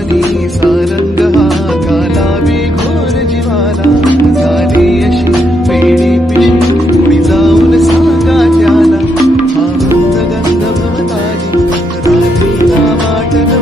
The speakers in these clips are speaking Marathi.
वनी सारंग हा घालावी घोर जीवाला झाली अशी वेडी पिशी कुणी जाऊन सांगा त्याला हा मंद गंध भवतारी हा गंध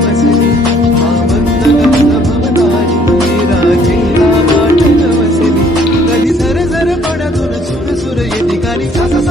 कधी झर झर पडतून सुर सुर ये ठिकाणी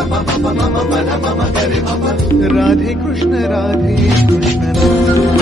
मा राधे कृष्ण राधे कृष्ण राधे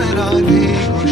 राधे कृष्ण राधे